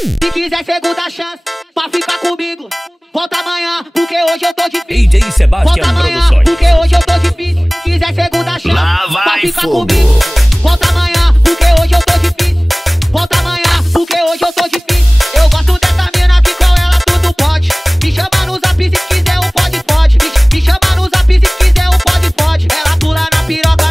Se quiser segunda chance pra ficar comigo, volta amanhã, porque hoje eu tô difícil. DJ Sebastião volta amanhã, porque hoje eu tô difícil. Se quiser segunda chance pra ficar fogo. comigo.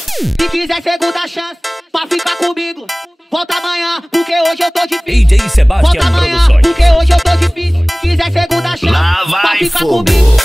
chance. Se quiser segunda chance, pra ficar comigo. Volta amanhã, porque hoje eu tô difícil. Volta amanhã, porque hoje eu tô difícil. Se quiser segunda chance, pra ficar comigo.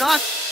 not?